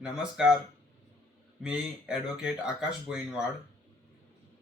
नमस्कार. मी ॲडव्होकेट आकाश बोईनवाड.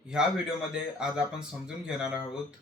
ह्या व्हिडिओमध्ये आज आपण समजून घेणार आहोत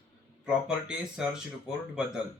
प्रॉपर्टी सर्च रिपोर्टबद्दल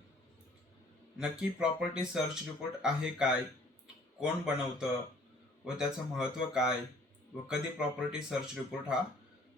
नक्की प्रॉपर्टी सर्च रिपोर्ट आहे काय? कोण बनवतं? व त्याचं महत्त्व काय? व कधी प्रॉपर्टी सर्च रिपोर्ट हा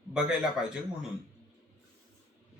बघायला पाहिजे म्हणून.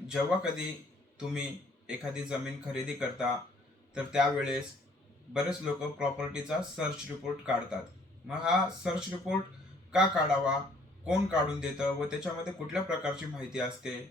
जेव्हा कधी तुम्ही एखादी जमीन खरेदी करता तर त्यावेळेस बरेच लोक प्रॉपर्टीचा सर्च रिपोर्ट काढतात. मग हा सर्च रिपोर्ट का काढावा? कोण काढून देतं? व त्याच्यामध्ये कुठल्या प्रकारची माहिती असते?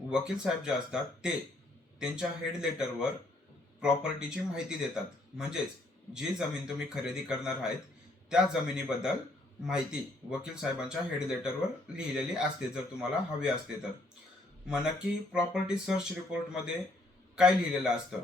वकील साहेब जे असतात ते त्यांच्या हेड लेटरवर प्रॉपर्टीची माहिती देतात. म्हणजेच जी जमीन तुम्ही खरेदी करणार आहेत त्या जमिनीबद्दल माहिती वकील साहेबांच्या हेड लेटरवर लिहिलेली असते जर तुम्हाला हवी असते तर. म्हणा की प्रॉपर्टी सर्च रिपोर्टमध्ये काय लिहिलेलं असतं?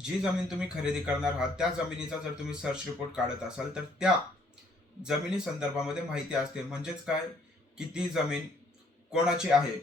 जी जमीन तुम्ही खरेदी करणार आहात त्या जमिनीचा जर तुम्ही सर्च रिपोर्ट काढत असाल तर त्या जमिनी संदर्भामध्ये माहिती असते. म्हणजेच काय? की ती जमीन कोणाची आहे?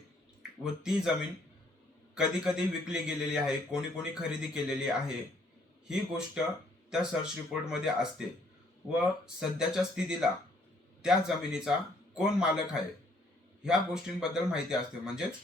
व ती जमीन कधी कधी विकली गेलेली आहे कोणी कोणी खरेदी केलेली आहे ही गोष्ट त्या सर्च रिपोर्टमध्ये असते. व सध्याच्या स्थितीला त्या जमिनीचा कोण मालक आहे ह्या गोष्टींबद्दल माहिती असते. म्हणजेच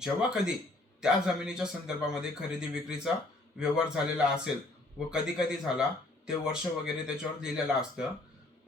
जेव्हा कधी त्या जमिनीच्या संदर्भामध्ये खरेदी विक्रीचा व्यवहार झालेला असेल व कधी कधी झाला ते वर्ष वगैरे त्याच्यावर लिहिलेलं असतं.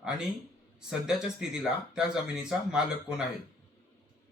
आणि सध्याच्या स्थितीला त्या जमिनीचा मालक कोण आहे?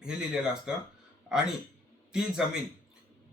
हे लिहिलेलं असतं. आणि ती जमीन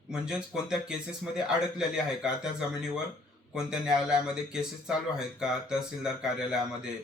म्हणजेच कोणत्या केसेसमध्ये अडकलेली आहे का? त्या जमिनीवर कोणत्या न्यायालयामध्ये केसेस चालू आहेत का? तहसीलदार कार्यालयामध्ये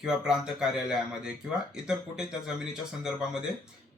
किंवा प्रांत कार्यालयामध्ये किंवा इतर कुठे त्या जमिनीच्या संदर्भामध्ये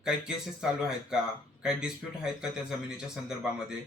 काही केसेस चालू आहेत का? काही डिस्प्यूट आहेत का त्या जमिनीच्या संदर्भामध्ये?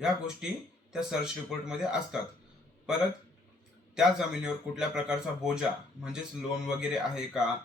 या गोष्टी त्या सर्च रिपोर्टमध्ये असतात. परत त्या जमिनीवर कुठल्या प्रकारचा बोजा म्हणजेच लोन वगैरे आहे का?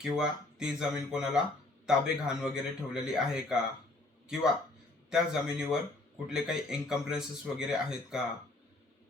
किंवा ती जमीन कोणाला ताबे घाण वगैरे ठेवलेली आहे का? किंवा त्या जमिनीवर कुठले काही एन्कम्प्रेन्सेस वगैरे आहेत का?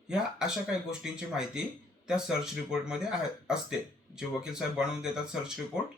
या अशा काही गोष्टींची माहिती त्या सर्च रिपोर्टमध्ये आहे असते. जे वकील साहेब बनवून देतात सर्च रिपोर्ट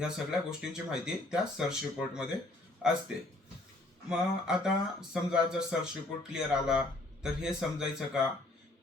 या सगळ्या गोष्टींची माहिती त्या सर्च रिपोर्टमध्ये असते. मग आता समजा जर सर्च रिपोर्ट क्लिअर आला तर हे समजायचं का?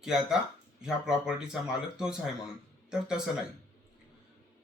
की आता ह्या प्रॉपर्टीचा मालक तोच आहे म्हणून. तर तसं नाही.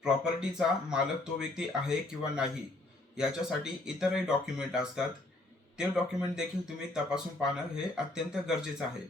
प्रॉपर्टीचा मालक तो व्यक्ती आहे किंवा नाही याच्यासाठी इतरही डॉक्युमेंट असतात. ते डॉक्युमेंट देखील तुम्ही तपासून पाहणं हे अत्यंत गरजेचं आहे.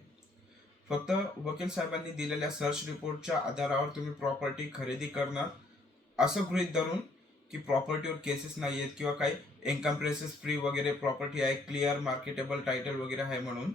फक्त वकील साहेबांनी दिलेल्या सर्च रिपोर्टच्या आधारावर तुम्ही प्रॉपर्टी खरेदी करणं असं गृहीत धरून की प्रॉपर्टीवर केसेस नाही आहेत किंवा काही इन्कम प्रेसेस फ्री वगैरे प्रॉपर्टी आहे क्लिअर मार्केटेबल टायटल वगैरे आहे म्हणून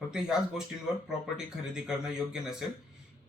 फक्त ह्याच गोष्टींवर प्रॉपर्टी खरेदी करणं योग्य नसेल.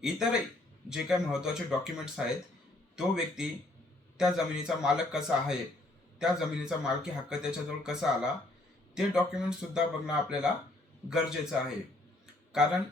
इतरही जे काही महत्त्वाचे डॉक्युमेंट्स आहेत तो व्यक्ती त्या जमिनीचा मालक कसा आहे त्या जमिनीचा मालकी हक्क त्याच्याजवळ कसा आला ते डॉक्युमेंटसुद्धा बघणं आपल्याला गरजेचं आहे. कारण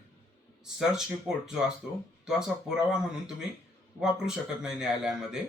सर्च रिपोर्ट जो असतो तो असा पुरावा म्हणून तुम्ही वापरू शकत नाही न्यायालयामध्ये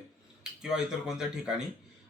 किंवा इतर कोणत्या ठिकाणी.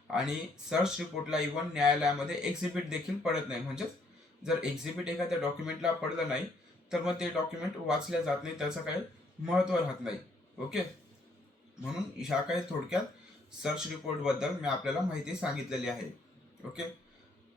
आणि सर्च रिपोर्टला इव्हन न्यायालयामध्ये एक्झिबिट देखील पडत नाही. म्हणजेच जर एक्झिबिट एखाद्या डॉक्युमेंटला पडलं नाही तर मग ते डॉक्युमेंट वाचल्या जात नाही त्याचं काही महत्त्व राहत नाही. ओके म्हणून ह्या काही थोडक्यात सर्च रिपोर्टबद्दल मी आपल्याला माहिती सांगितलेली आहे. ओके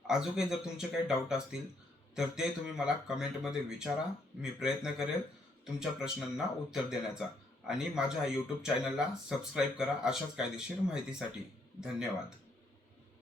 अजून काही जर तुमचे काही डाऊट असतील तर ते तुम्ही मला कमेंटमध्ये विचारा. मी प्रयत्न करेल तुमच्या प्रश्नांना उत्तर देण्याचा. आणि माझ्या यूट्यूब चॅनलला सबस्क्राईब करा अशाच कायदेशीर माहितीसाठी. धन्यवाद.